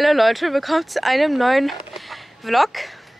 Hallo Leute, willkommen zu einem neuen Vlog.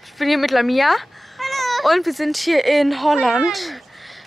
Ich bin hier mit Lamia. Hallo. Und wir sind hier in Holland.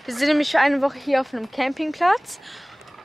Wir sind nämlich für eine Woche hier auf einem Campingplatz.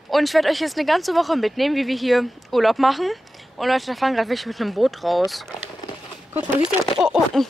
Und ich werde euch jetzt eine ganze Woche mitnehmen, wie wir hier Urlaub machen. Und Leute, da fahren gerade welche mit einem Boot raus. Guck mal, siehst du? Oh, oh, oh.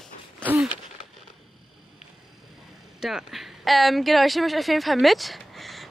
Da. Ähm, genau, ich nehme euch auf jeden Fall mit,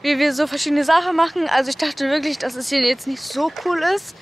wie wir so verschiedene Sachen machen. Also ich dachte wirklich, dass es hier jetzt nicht so cool ist.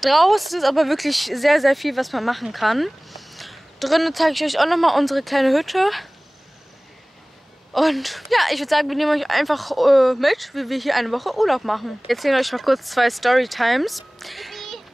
Draußen ist aber wirklich sehr, sehr viel, was man machen kann. Drinnen zeige ich euch auch nochmal unsere kleine Hütte. Und ja, ich würde sagen, wir nehmen euch einfach äh, mit, wie wir hier eine Woche Urlaub machen. Ich erzähle euch mal kurz zwei Storytimes.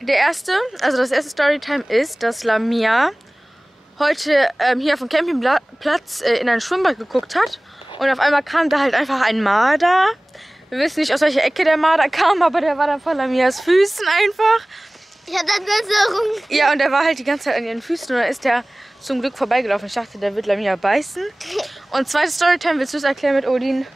Der erste, also das erste Storytime ist, dass Lamia heute ähm, hier auf dem Campingplatz äh, in ein Schwimmbad geguckt hat. Und auf einmal kam da halt einfach ein Marder. Wir wissen nicht, aus welcher Ecke der Marder kam, aber der war dann von Lamias Füßen einfach. Ich hatte eine Besserung. Ja, und der war halt die ganze Zeit an ihren Füßen und dann ist der zum Glück vorbeigelaufen. Ich dachte, der wird Lamia beißen. Und zweites Storytime, willst du es erklären mit Odin?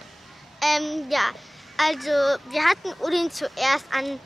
Ähm, ja, also wir hatten Odin zuerst an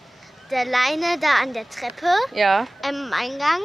der Leine da an der Treppe Ja. ähm, im Eingang.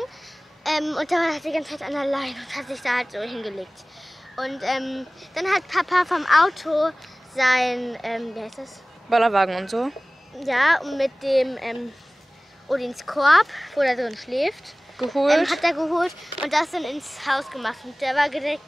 Ähm, und da war er die ganze Zeit an der Leine und hat sich da halt so hingelegt. Und ähm, dann hat Papa vom Auto sein, ähm, wie heißt das? Ballerwagen und so. Ja, und mit dem ähm, Odins Korb, wo er drin schläft, Geholt. ähm, hat er geholt und das dann ins Haus gemacht. Und der war direkt,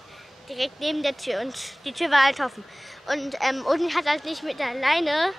direkt neben der Tür und die Tür war halt offen. Und ähm, Odin hat halt nicht mit der Leine,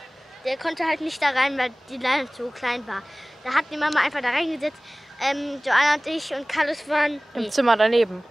der konnte halt nicht da rein, weil die Leine zu klein war. Da hat die Mama einfach da reingesetzt. Ähm, Joanna und ich und Carlos waren. Im Nee. Zimmer daneben.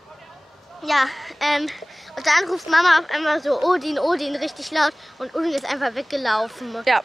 Ja, ähm, und dann ruft Mama auf einmal so Odin, Odin richtig laut und Odin ist einfach weggelaufen. Ja.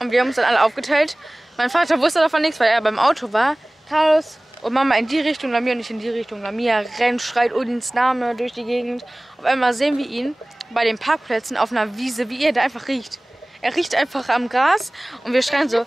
Und wir haben uns dann alle aufgeteilt. Mein Vater wusste davon nichts, weil er beim Auto war. Carlos und Mama in die Richtung, Lamia nicht in die Richtung. Lamia rennt, schreit Odins Name durch die Gegend. Auf einmal sehen wir ihn bei den Parkplätzen auf einer Wiese, wie er da einfach riecht. Er riecht einfach am Gras und wir schreien so,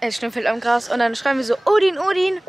er schnüffelt am Gras und dann schreien wir so, Odin, Odin.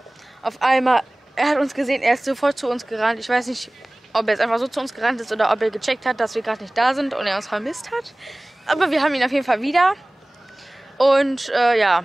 Auf einmal, er hat uns gesehen, er ist sofort zu uns gerannt. Ich weiß nicht, ob er jetzt einfach so zu uns gerannt ist oder ob er gecheckt hat, dass wir gerade nicht da sind und er uns vermisst hat. Aber wir haben ihn auf jeden Fall wieder. Und äh, ja,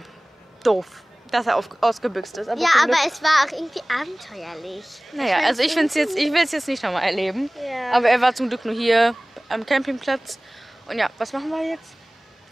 doof, dass er auf, ausgebüxt ist. Aber Ja, aber Glück- es war auch irgendwie abenteuerlich. naja, also ich finde es jetzt, ich will es jetzt nicht nochmal erleben. Ja. Aber er war zum Glück nur hier am Campingplatz. Und ja, was machen wir jetzt?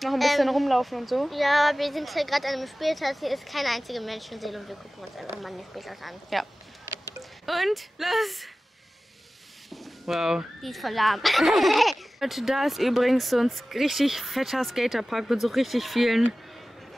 Noch ein bisschen Ähm, rumlaufen und so. Ja, wir sind hier gerade an einem Spielplatz. Hier ist keine einzige Menschenseele und wir gucken uns einfach mal den Spielplatz an. Ja. Und los! Wow. Die ist voll lahm. Leute, da ist übrigens so ein richtig fetter Skaterpark mit so richtig vielen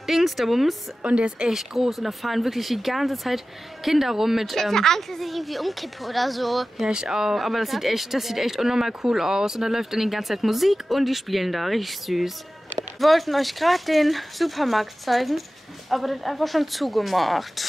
Dingsdabums. Und der ist echt groß und da fahren wirklich die ganze Zeit Kinder rum mit. Ich hätte Ähm, Angst, dass ich irgendwie umkippe oder so. ja, ich auch. Aber das sieht echt, das sieht echt unnormal cool aus. Und da läuft dann die ganze Zeit Musik und die spielen da. Richtig süß. Wir wollten euch gerade den Supermarkt zeigen, aber der hat einfach schon zugemacht.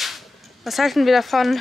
Was halten wir davon?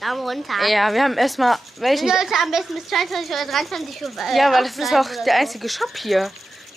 Daumen runter. Ja, wir haben erstmal welchen. Die sollte am besten bis 22 oder 23 Uhr äh, Ja, weil das ist auch der so. einzige Shop hier.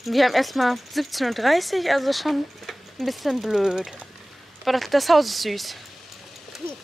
Wir haben erstmal 17.30 Uhr, also schon ein bisschen blöd. Aber das, das Haus ist süß.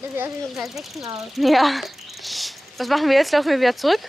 Das sieht aus wie so ein kleines Wechselhaus. Ja. Was machen wir jetzt? Laufen wir wieder zurück?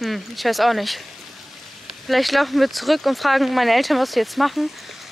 Hm, ich weiß auch nicht. Vielleicht laufen wir zurück und fragen meine Eltern, was sie jetzt machen.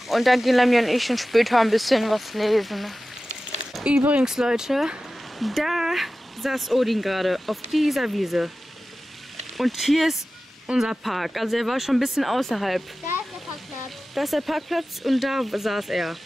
Und dann gehen Lamia und ich schon später ein bisschen was lesen. Übrigens, Leute, da saß Odin gerade auf dieser Wiese. Und hier ist unser Park. Also er war schon ein bisschen außerhalb. Da ist der Parkplatz. Da ist der Parkplatz und da saß er.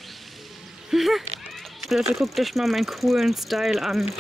Leute, guckt euch mal meinen coolen Style an.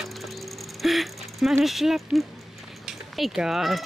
Meine Schlappen. Egal.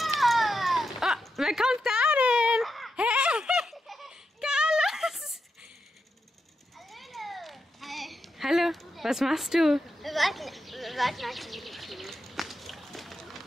Ah, wer kommt da denn? Hey, Carlos! Hallo, was machst du? Wir warten, wir schon.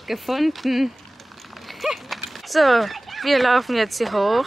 Gefunden. so, wir laufen jetzt hier hoch.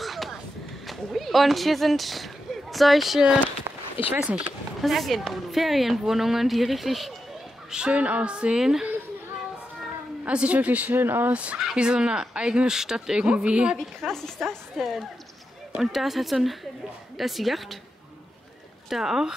Und hier sind solche, ich weiß nicht, ist? Ferienwohnungen, die richtig schön aussehen. Das sieht wirklich schön aus. Wie so eine eigene Stadt irgendwie. Guck mal, wie krass ist das denn? Und da ist halt so ein. Da ist die Yacht. Da auch.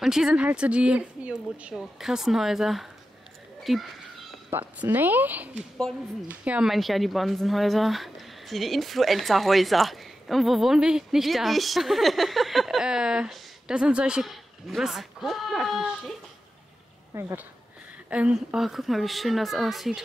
Und hier sind halt so die krassen Häuser. Die Batzen. Nee? Die Bonsen. Ja, meine ich ja, die Bonsenhäuser. Die Influencer-Häuser. Und wo wohnen wir? Nicht Wir da. nicht. Äh, Das sind solche. Was? Guck mal, wie schick. Mein Gott. Ähm, oh, guck mal, wie schön das aussieht.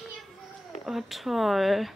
Oh, toll.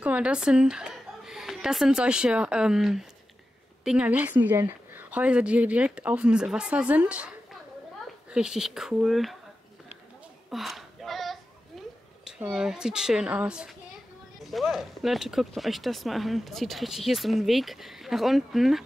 Guck mal, das sind. Das sind solche ähm, Dinger, wie heißen die denn? Häuser, die direkt auf dem Wasser sind. Richtig cool. Oh. Toll. Sieht schön aus. Leute, guckt euch das mal an. Das sieht richtig. Hier ist so ein Weg nach unten.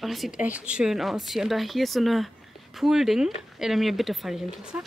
Oh, das sieht echt schön aus hier. Und da hier ist so eine Pool-Ding. Ey, mir bitte fall ich ins Wasser.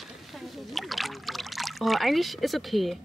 Oh, eigentlich ist okay.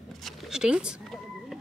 Stinkt's?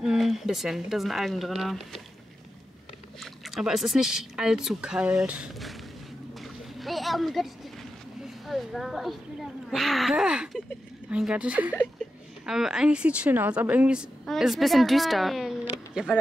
Ein bisschen. Da sind Algen drin. Aber es ist nicht allzu kalt. Nee, oh mein Gott, ist voll warm. Ich will da rein. Mein Gott. Aber eigentlich sieht es schön aus. Aber irgendwie ist Aber es ich ein bisschen düster. Ja, weil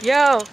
Yo.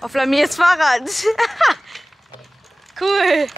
Auf Lamiers Fahrrad. cool.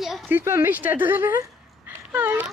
Ja. Sieht man mich da drinnen? Hi.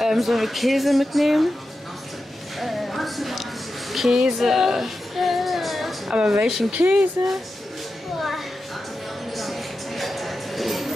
Ähm, sollen wir Käse mitnehmen? Käse. Aber welchen Käse?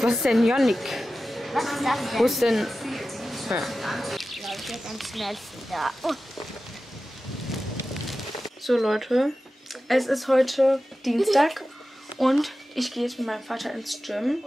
Was ist denn Jonik? Was ist das Wo ist denn. Ja. Am schnellsten da. Oh, So Leute, es ist heute Dienstag und ich gehe jetzt mit meinem Vater ins Gym,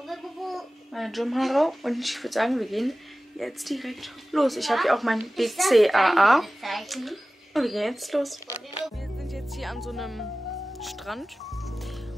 meine Gymhaare und ich würde sagen, wir gehen jetzt direkt los. Ich habe ja auch mein BCAA und wir gehen jetzt los. Wir sind jetzt hier an so einem Strand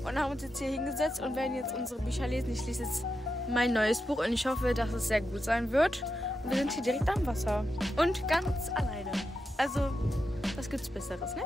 und haben uns jetzt hier hingesetzt und werden jetzt unsere Bücher lesen. Ich lese jetzt mein neues Buch und ich hoffe, dass es sehr gut sein wird. Wir sind hier direkt am Wasser und ganz alleine. Also, was gibt's Besseres, ne?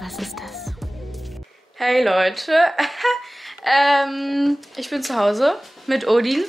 Was ist das? Hey Leute, ähm, ich bin zu Hause mit Odin.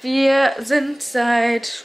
Wir sind seit.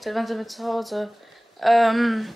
Seit wann sind wir zu Hause? Ähm,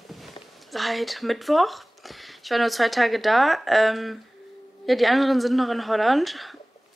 seit Mittwoch. Ich war nur zwei Tage da. Ähm, ja, die anderen sind noch in Holland.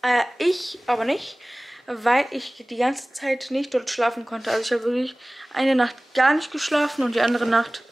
Äh, ich aber nicht, weil ich die ganze Zeit nicht dort schlafen konnte. Also ich habe wirklich eine Nacht gar nicht geschlafen und die andere Nacht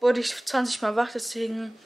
wurde ich 20 Mal wach. Deswegen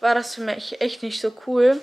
war das für mich echt nicht so cool.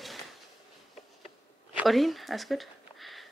Odin, alles gut?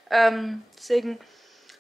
Ähm, deswegen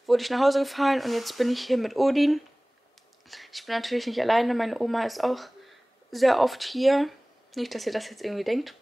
wurde ich nach Hause gefahren und jetzt bin ich hier mit Odin. Ich bin natürlich nicht alleine, meine Oma ist auch sehr oft hier. Nicht, dass ihr das jetzt irgendwie denkt.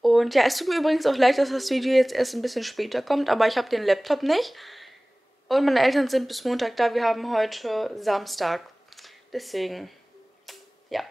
Und ja, es tut mir übrigens auch leid, dass das Video jetzt erst ein bisschen später kommt, aber ich habe den Laptop nicht. Und meine Eltern sind bis Montag da. Wir haben heute Samstag. Deswegen, ja,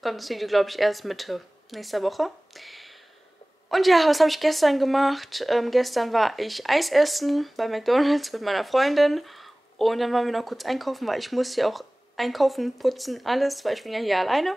kommt das Video, glaube ich, erst Mitte nächster Woche. Und ja, was habe ich gestern gemacht? Ähm, gestern war ich Eis essen bei McDonalds mit meiner Freundin. Und dann waren wir noch kurz einkaufen, weil ich muss ja auch einkaufen, putzen, alles, weil ich bin ja hier alleine.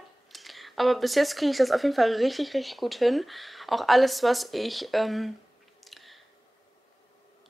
Aber bis jetzt kriege ich das auf jeden Fall richtig, richtig gut hin. Auch alles, was ich ähm,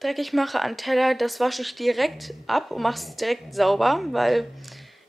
dreckig mache an Teller, das wasche ich direkt ab und mache es direkt sauber, weil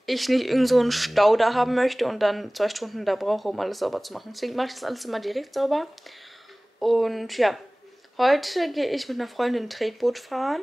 ich nicht irgend so einen Stau da haben möchte und dann zwei Stunden da brauche, um alles sauber zu machen. Deswegen mache ich das alles immer direkt sauber. Und ja, heute gehe ich mit einer Freundin Tretboot fahren.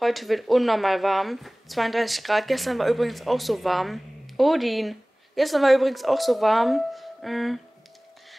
Heute wird unnormal warm. 32 Grad. Gestern war übrigens auch so warm. Odin. Gestern war übrigens auch so warm. Mm.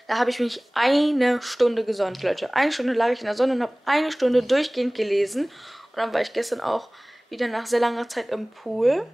Da habe ich mich eine Stunde gesonnt, Leute. Eine Stunde lag ich in der Sonne und habe eine Stunde durchgehend gelesen. Und dann war ich gestern auch wieder nach sehr langer Zeit im Pool.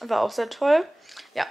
War auch sehr toll. Ja.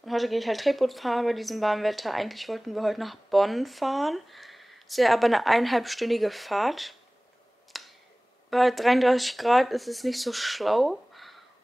Und heute gehe ich halt Tretboot fahren bei diesem warmen Wetter. Eigentlich wollten wir heute nach Bonn fahren. Ist ja aber eine eineinhalbstündige Fahrt. Bei 33 Grad ist es nicht so schlau.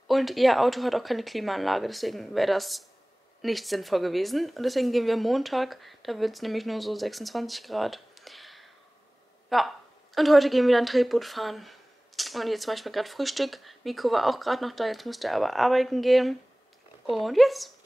Und ihr Auto hat auch keine Klimaanlage. Deswegen wäre das nicht sinnvoll gewesen. Und deswegen gehen wir Montag. Da wird es nämlich nur so 26 Grad. Ja. Und heute gehen wir dann Tretboot fahren. Und jetzt zum Beispiel gerade Frühstück. Miko war auch gerade noch da, jetzt musste er aber arbeiten gehen. Und jetzt.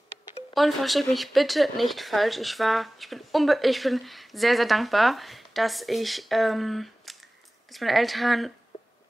Und versteht mich bitte nicht falsch. Ich war, ich bin, ich bin sehr, sehr dankbar, dass ich, ähm, dass meine Eltern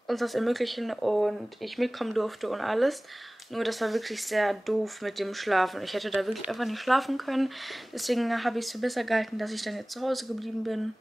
uns das ermöglichen und ich mitkommen durfte und alles. Nur das war wirklich sehr doof mit dem Schlafen. Ich hätte da wirklich einfach nicht schlafen können. Deswegen habe ich es für besser gehalten, dass ich dann jetzt zu Hause geblieben bin.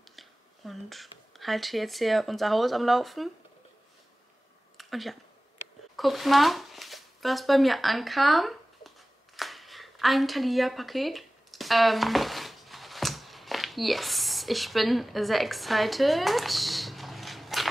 Und halte jetzt hier unser Haus am Laufen. Und ja. Guckt mal, was bei mir ankam. Ein Thalia-Paket. Ähm, yes, ich bin sehr excited.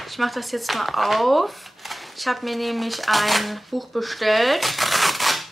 Ich mache das jetzt mal auf. Ich habe mir nämlich ein Buch bestellt.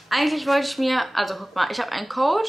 Eigentlich wollte ich mir, also guck mal, ich habe einen Code.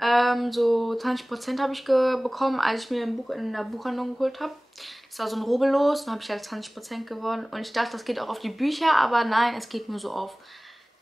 Ähm, so 20% habe ich bekommen, als ich mir ein Buch in der Buchhandlung geholt habe. Das war so ein Rubbellos, dann habe ich halt 20% gewonnen. Und ich dachte, das geht auch auf die Bücher, aber nein, es geht nur so auf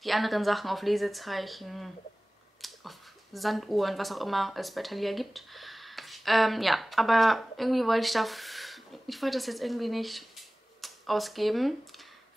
die anderen Sachen, auf Lesezeichen, Sanduhren, was auch immer es bei Thalia gibt. Ähm, ja, aber irgendwie wollte ich da, ich wollte das jetzt irgendwie nicht ausgeben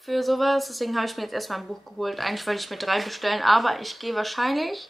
für sowas. Deswegen habe ich mir jetzt erstmal ein Buch geholt. Eigentlich wollte ich mir drei bestellen, aber ich gehe wahrscheinlich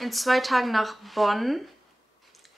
in zwei Tagen nach Bonn.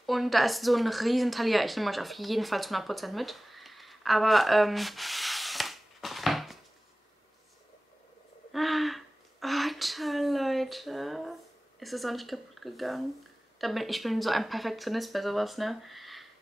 Und da ist so ein riesen Thalia. Ich nehme euch auf jeden Fall zu 100% mit. Aber, ähm... Ist es auch nicht kaputt gegangen? Da bin, ich bin so ein Perfektionist bei sowas, ne?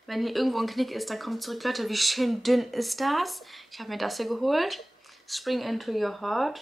Wenn hier irgendwo ein Knick ist, dann kommt zurück. Leute, wie schön dünn ist das? Ich habe mir das hier geholt. Spring into your heart.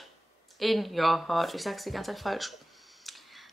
In your heart. Ich sag's die ganze Zeit falsch.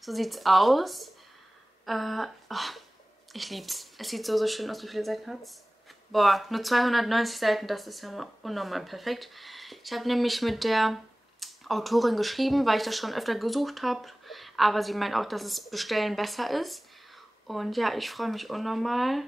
So sieht's aus. Äh, oh, ich lieb's. Es sieht so, so schön aus. Wie viele Seiten hat's? Boah, nur 290 Seiten. Das ist ja mal unnormal perfekt. Ich habe nämlich mit der Autorin geschrieben, weil ich das schon öfter gesucht habe. Aber sie meint auch, dass es bestellen besser ist. Und ja, ich freue mich unnormal.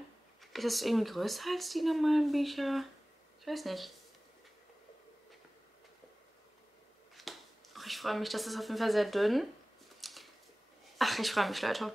Ist das irgendwie größer als die normalen Bücher? Ich weiß nicht. Ach, ich freue mich. Das ist auf jeden Fall sehr dünn. Ach, ich freue mich, Leute.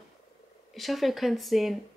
Ich hoffe, ihr könnt es sehen.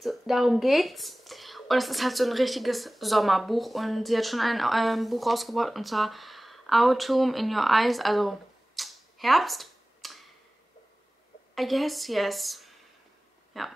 So, darum geht's. Und es ist halt so ein richtiges Sommerbuch. Und sie hat schon ein ähm, Buch rausgebracht. Und zwar Autumn in Your Eyes. Also Herbst. I guess, yes. Ja.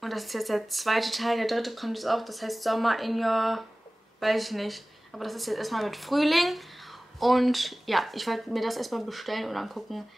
Und das ist jetzt der zweite Teil. Der dritte kommt jetzt auch. Das heißt Sommer in Your... Weiß ich nicht. Aber das ist jetzt erstmal mit Frühling. Und ja, ich werde mir das erstmal bestellen und dann gucken,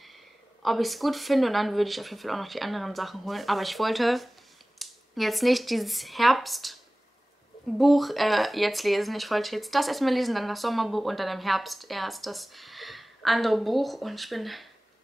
ob ich es gut finde. Und dann würde ich auf jeden Fall auch noch die anderen Sachen holen. Aber ich wollte jetzt nicht dieses Herbstbuch äh, jetzt lesen. Ich wollte jetzt das erstmal lesen, dann das Sommerbuch und dann im Herbst erst das andere Buch. Und ich bin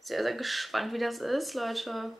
sehr, sehr gespannt, wie das ist, Leute.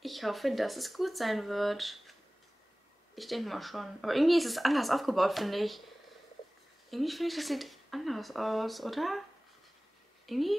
Ich hoffe, dass es gut sein wird. Ich denke mal schon. Aber irgendwie ist es anders aufgebaut, finde ich. Irgendwie finde ich, das sieht anders aus, oder? Irgendwie?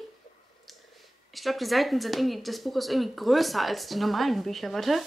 Ich glaube, die Seiten sind irgendwie, das Buch ist irgendwie größer als die normalen Bücher. Warte.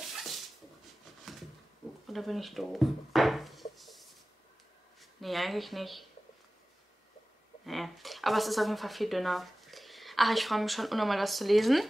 Oder bin ich doof? Nee, eigentlich nicht. Nee. Aber es ist auf jeden Fall viel dünner. Ach, ich freue mich schon unnormal, das zu lesen.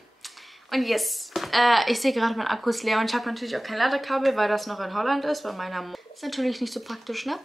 Und yes, äh, ich sehe gerade, mein Akku ist leer und ich habe natürlich auch kein Ladekabel, weil das noch in Holland ist, bei meiner Mutter. Ist natürlich nicht so praktisch, ne?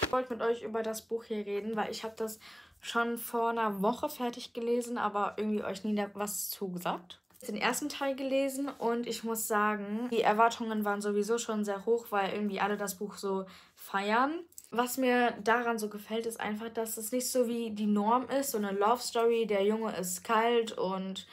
Ich wollte mit euch über das Buch hier reden, weil ich habe das schon vor einer Woche fertig gelesen, aber irgendwie euch nie was zugesagt. Den ersten Teil gelesen und ich muss sagen, die Erwartungen waren sowieso schon sehr hoch, weil irgendwie alle das Buch so feiern. Was mir daran so gefällt, ist einfach, dass es nicht so wie die Norm ist, so eine Love Story, der Junge ist kalt und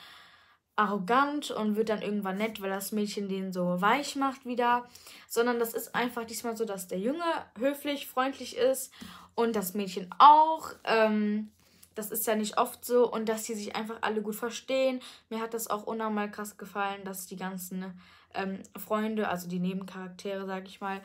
arrogant und wird dann irgendwann nett, weil das Mädchen den so weich macht wieder, sondern das ist einfach diesmal so, dass der Junge höflich, freundlich ist und das Mädchen auch. Ähm, das ist ja nicht oft so und dass sie sich einfach alle gut verstehen. Mir hat das auch unnormal krass gefallen, dass die ganzen ähm, Freunde, also die Nebencharaktere, sag ich mal,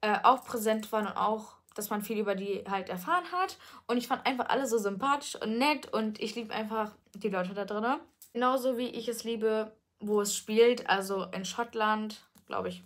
äh, auch präsent waren und auch dass man viel über die halt erfahren hat. Und ich fand einfach alle so sympathisch und nett und ich liebe einfach die Leute da drin. Genauso wie ich es liebe, wo es spielt, also in Schottland, glaube ich.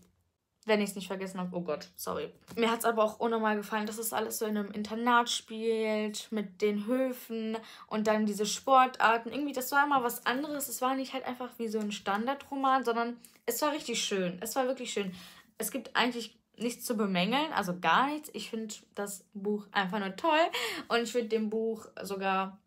Wenn ich es nicht vergessen habe. Oh Gott, sorry. Mir hat es aber auch unnormal gefallen, dass es alles so in einem Internat spielt, mit den Höfen und dann diese Sportarten. Irgendwie, das war immer was anderes. Es war nicht halt einfach wie so ein Standardroman, sondern es war richtig schön. Es war wirklich schön. Es gibt eigentlich nichts zu bemängeln, also gar nichts. Ich finde das Buch einfach nur toll und ich würde dem Buch sogar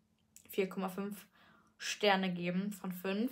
4,5 Sterne geben von 5.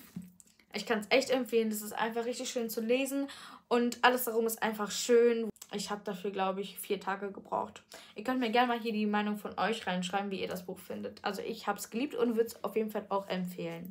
Ich kann es echt empfehlen. Das ist einfach richtig schön zu lesen und alles darum ist einfach schön. Ich habe dafür, glaube ich, vier Tage gebraucht. Ihr könnt mir gerne mal hier die Meinung von euch reinschreiben, wie ihr das Buch findet. Also ich habe es geliebt und würde es auf jeden Fall auch empfehlen.